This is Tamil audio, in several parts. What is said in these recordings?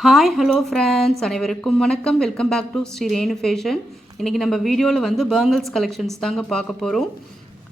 ஹாய் ஹலோ ஃப்ரெண்ட்ஸ் அனைவருக்கும் வணக்கம். Welcome back to Sri Renu fashion இன்றைக்கி நம்ம வீடியோவில் வந்து பேங்கிள்ஸ் கலெக்ஷன்ஸ் தாங்க பார்க்க போகிறோம்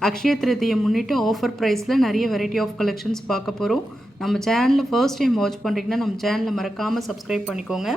அக்ஷய திருதியை முன்னிட்டு ஆஃபர் ப்ரைஸில் நிறைய வெரைட்டி ஆஃப் கலெக்ஷன்ஸ் பார்க்க போகிறோம் நம்ம சேனலில் ஃபர்ஸ்ட் டைம் வாட்ச் பண்ணுறீங்கன்னா நம்ம சேனலில் மறக்காமல் சப்ஸ்கிரைப் பண்ணிக்கோங்க.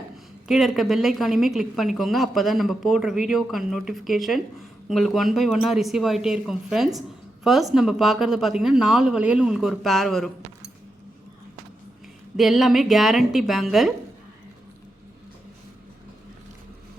கீழே இருக்க பெல்லைக்கானையுமே கிளிக் பண்ணிக்கோங்க. அப்போ தான் நம்ம போடுற வீடியோக்கான நோட்டிஃபிகேஷன் உங்களுக்கு ஒன் பை ஒன்னாக ரிசீவ் ஆகிட்டே இருக்கும் ஃப்ரெண்ட்ஸ் ஃபர்ஸ்ட் நம்ம பார்க்குறது பார்த்திங்கன்னா நாலு வளையல் உங்களுக்கு ஒரு பேர் வரும். இது எல்லாமே கேரண்டி பேங்கல்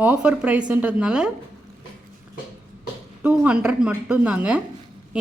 ஆஃபர் ப்ரைஸுன்றதுனால டூ ஹண்ட்ரட் மட்டும்தாங்க.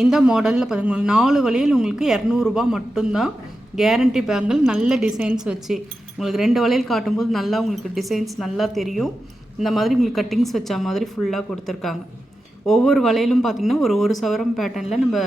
இந்த மாடலில் பார்த்தீங்கன்னா நாலு வழியில் உங்களுக்கு இரநூறுபா மட்டும்தான் கேரண்டி பேங்கிள் நல்ல டிசைன்ஸ் வச்சு. உங்களுக்கு ரெண்டு வளையல் காட்டும்போது நல்லா உங்களுக்கு டிசைன்ஸ் நல்லா தெரியும். இந்த மாதிரி உங்களுக்கு கட்டிங்ஸ் வச்ச மாதிரி ஃபுல்லாக கொடுத்துருக்காங்க. ஒவ்வொரு வளையலும் பார்த்திங்கன்னா ஒரு ஒரு சவரம் பேட்டர்னில் நம்ம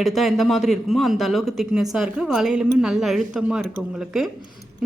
எடுத்தால் எந்த மாதிரி இருக்குமோ அந்த அளவுக்கு திக்னஸாக இருக்குது வளையலுமே நல்ல அழுத்தமாக இருக்குது உங்களுக்கு.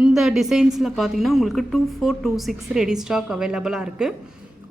இந்த டிசைன்ஸில் பார்த்தீங்கன்னா உங்களுக்கு two four two six ready stock அவைலபிளாக இருக்குது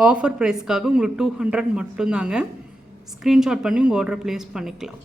ஆஃபர் ப்ரைஸ்க்காக உங்களுக்கு டூ ஹண்ட்ரட் மட்டும்தாங்க. ஸ்க்ரீன்ஷாட் பண்ணி உங்கள் ஆர்டர் ப்ளேஸ் பண்ணிக்கலாம்.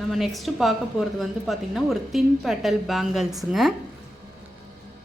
நம்ம நெக்ஸ்ட்டு பார்க்க போகிறது வந்து பார்த்திங்கன்னா ஒரு தின் பேட்டல் பேங்கிள்ஸுங்க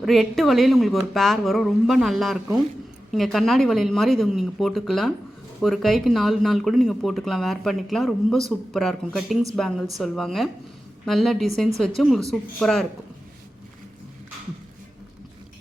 ஒரு எட்டு வலையில் உங்களுக்கு ஒரு பேர் வரும். ரொம்ப நல்லாயிருக்கும் நீங்கள் கண்ணாடி வளையல் மாதிரி இது நீங்கள் போட்டுக்கலாம். ஒரு கைக்கு நாலு நாள் கூட நீங்கள் போட்டுக்கலாம். வேர் பண்ணிக்கலாம். ரொம்ப சூப்பராக இருக்கும். கட்டிங்ஸ் பேங்கிள்ஸ் சொல்லுவாங்க. நல்ல டிசைன்ஸ் வச்சு உங்களுக்கு சூப்பராக இருக்கும்.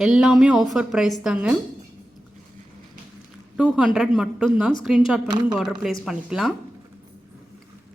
எல்லாமே ஆஃபர் ப்ரைஸ் தாங்க. டூ ஹண்ட்ரட் மட்டும்தான். ஸ்க்ரீன்ஷாட் பண்ணி உங்கள் ஆர்டர் ப்ளேஸ் பண்ணிக்கலாம்.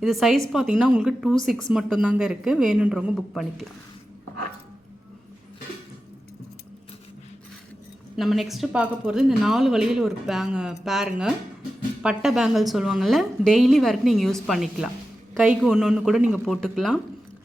இது சைஸ் பார்த்தீங்கன்னா உங்களுக்கு டூ சிக்ஸ் மட்டும்தாங்க இருக்குது வேணுன்றவங்க புக் பண்ணிக்கலாம். நம்ம நெக்ஸ்ட்டு பார்க்க போகிறது இந்த நாலு வழியில் ஒரு பேங்க பேருங்க பட்டை பேங்கல் சொல்லுவாங்கள்ல டெய்லி வேர்க்கு நீங்கள் யூஸ் பண்ணிக்கலாம். கைக்கு ஒன்று ஒன்று கூட நீங்கள் போட்டுக்கலாம்.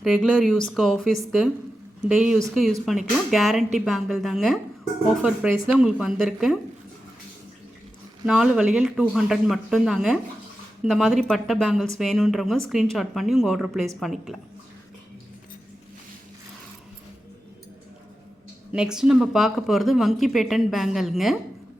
ரெகுலர் யூஸ்க்கு ஆஃபீஸ்க்கு டெய்லி யூஸ்க்கு யூஸ் பண்ணிக்கலாம். கேரண்டி பேங்கிள் தாங்க. ஆஃபர் ப்ரைஸில் உங்களுக்கு வந்திருக்கு. நாலு வழிகள் டூ ஹண்ட்ரட் மட்டும்தாங்க. இந்த மாதிரி பட்டை பேங்கிள்ஸ் வேணுன்றவங்க ஸ்க்ரீன்ஷாட் பண்ணி உங்கள் ஆர்டர் ப்ளேஸ் பண்ணிக்கலாம். நெக்ஸ்ட் நம்ம பார்க்க போகிறது வங்கி பேட்டன் பேங்கல்ங்க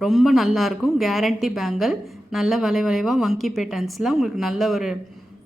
ரொம்ப நல்லாயிருக்கும் கேரண்டி பேங்கல் நல்ல வலை வளைவாக வங்கி பேட்டன்ஸில் உங்களுக்கு நல்ல ஒரு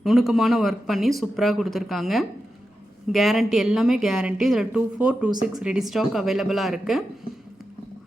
நுணுக்கமான ஒர்க் பண்ணி சூப்பராக கொடுத்துருக்காங்க. கேரண்டி எல்லாமே கேரண்டி இதில் two four two six ready stock அவைலபிளாக இருக்குது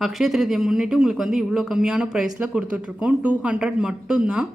அக்ஷய திருதியை முன்னிட்டு உங்களுக்கு வந்து இவ்வளோ கம்மியான ப்ரைஸில் கொடுத்துட்ருக்கோம். டூ ஹண்ட்ரட் மட்டும்தான்.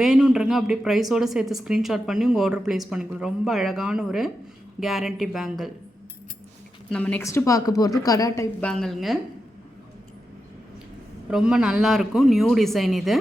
வேணுன்றங்க அப்படியே ப்ரைஸோடு சேர்த்து ஸ்க்ரீன்ஷாட் பண்ணி உங்கள் ஆர்டர் ப்ளேஸ் பண்ணிக்கலாம். ரொம்ப அழகான ஒரு கேரண்டி பேங்கிள் நம்ம நெக்ஸ்ட்டு பார்க்க போகிறது கடா டைப் பேங்கிள்ங்க ரொம்ப நல்லாயிருக்கும் நியூ டிசைன் இது.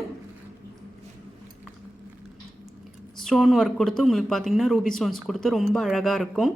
ஸ்டோன் ஒர்க் கொடுத்து உங்களுக்கு பார்த்தீங்கன்னா ரூபி ஸ்டோன்ஸ் கொடுத்து ரொம்ப அழகாக இருக்கும்.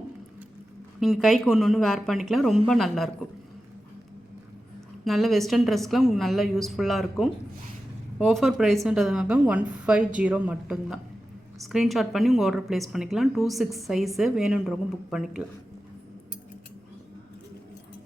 நீங்கள் கைக்கு ஒன்று ஒன்று வேர் பண்ணிக்கலாம் ரொம்ப நல்லாயிருக்கும் நல்ல வெஸ்டர்ன் ட்ரெஸ்க்கெலாம் உங்களுக்கு நல்லா யூஸ்ஃபுல்லாக இருக்கும். ஆஃபர் ப்ரைஸுன்றதுனாக்க ஒன் ஃபைவ் ஜீரோ மட்டும்தான். ஸ்க்ரீன்ஷாட் பண்ணி உங்கள் ஆர்டர் ப்ளேஸ் பண்ணிக்கலாம். டூ சிக்ஸ் சைஸு வேணுன்றவங்க புக் பண்ணிக்கலாம்.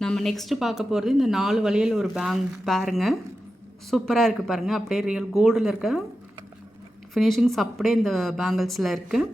நம்ம நெக்ஸ்ட்டு பார்க்க போகிறது இந்த நாலு வழியில் ஒரு பேங் பாருங்கள் சூப்பராக இருக்குது பாருங்கள் அப்படியே ரியல் கோல்டில் இருக்க ஃபினிஷிங்ஸ் அப்படியே இந்த பேங்கிள்ஸில் இருக்குது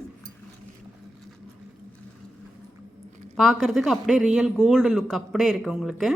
பார்க்குறதுக்கு அப்படியே ரியல் கோல்டு லுக் அப்படியே இருக்குது உங்களுக்கு.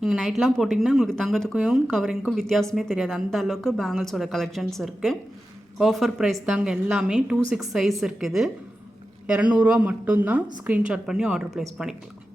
நீங்கள் நைட்லாம் போட்டிங்கன்னா உங்களுக்கு தங்கத்துக்கும் கவரிங்க்கும் வித்தியாசமே தெரியாது. அந்த அளவுக்கு பேங்கிள்ஸோட கலெக்ஷன்ஸ் இருக்குது ஆஃபர் ப்ரைஸ் தாங்க எல்லாமே. டூ சிக்ஸ் சைஸ் இருக்குது. இரநூறுவா மட்டும்தான் ஸ்க்ரீன்ஷாட் பண்ணி ஆர்டர் ப்ளேஸ் பண்ணிக்கலாம்.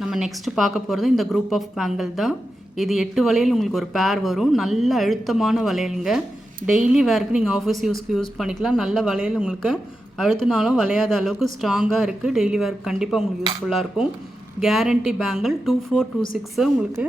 நம்ம நெக்ஸ்ட்டு பார்க்க போகிறது இந்த குரூப் ஆஃப் பேங்கிள் தான். இது எட்டு வளையல் உங்களுக்கு ஒரு பேர் வரும். நல்ல அழுத்தமான வளையலுங்க. டெய்லி வேர்க்கு நீங்கள் ஆஃபீஸ் யூஸ்க்கு யூஸ் பண்ணிக்கலாம். நல்ல வளையல் உங்களுக்கு அழுத்தினாலும் வளையாத அளவுக்கு ஸ்ட்ராங்காக இருக்குது டெய்லி வேர்க் கண்டிப்பாக உங்களுக்கு யூஸ்ஃபுல்லாக இருக்கும். Guarantee bangle two four two six உங்களுக்கு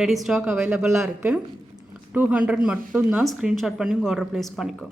ரெடி ஸ்டாக் அவைலபிளாக இருக்குது டூ ஹண்ட்ரட் மட்டும்தான் ஸ்க்ரீன்ஷாட் பண்ணி உங்கள் ஆர்டர் ப்ளேஸ் பண்ணிக்கோ.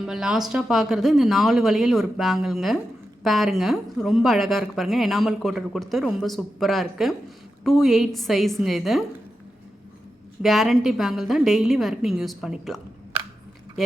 நம்ம லாஸ்ட்டாக பார்க்குறது இந்த நாலு வழியில் ஒரு பேங்கிள்ங்க பேருங்க ரொம்ப அழகாக இருக்குது பாருங்கள் எனாமல் கோட்டர் கொடுத்து ரொம்ப சூப்பராக இருக்குது டூ எயிட் சைஸுங்க இது. கேரண்டி பேங்கிள் தான் டெய்லி வேர்க்கு நீங்கள் யூஸ் பண்ணிக்கலாம்.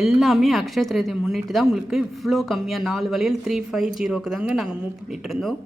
எல்லாமே அக்ஷய திரதியை முன்னிட்டு தான் உங்களுக்கு இவ்வளோ கம்மியாக நாலு வழியில் த்ரீ ஃபைவ் ஜீரோக்கு தாங்க நாங்கள் மூவ் பண்ணிகிட்டு இருந்தோம்.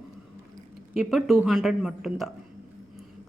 இப்போ டூ ஹண்ட்ரட் மட்டும்தான்.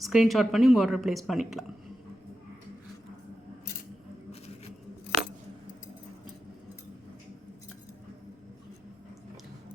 ஸ்க்ரீன்ஷாட் பண்ணி உங்கள் ஆர்டர் ப்ளேஸ் பண்ணிக்கலாம்.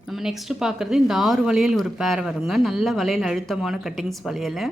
நம்ம நெக்ஸ்ட்டு பார்க்குறது இந்த ஆறு வளையல் ஒரு பேர் வருங்க. நல்ல வளையல் அழுத்தமான கட்டிங்ஸ் வளையல்.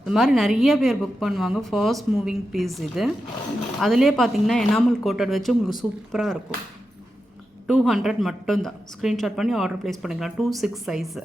இது மாதிரி நிறைய பேர் புக் பண்ணுவாங்க. ஃபாஸ்ட் மூவிங் பீஸ் இது. அதிலே பார்த்தீங்கன்னா எனாமல் கோட்டட் வச்சு உங்களுக்கு சூப்பராக இருக்கும். டூ ஹண்ட்ரட் மட்டும்தான். ஸ்க்ரீன்ஷாட் பண்ணி ஆர்டர் ப்ளேஸ் பண்ணிக்கலாம். டூ சிக்ஸ் சைஸு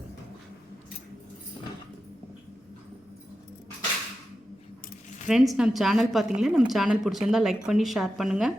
ஃப்ரெண்ட்ஸ் நம்ம சேனல் பார்த்தீங்களா? நம்ம சேனல் பிடிச்சிருந்தா லைக் பண்ணி ஷேர் பண்ணுங்கள்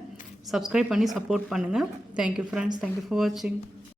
சப்ஸ்கிரைப் பண்ணி சப்போர்ட் பண்ணுங்கள் தேங்க்யூ ஃப்ரெண்ட்ஸ் தேங்க்யூ ஃபார் வாட்சிங்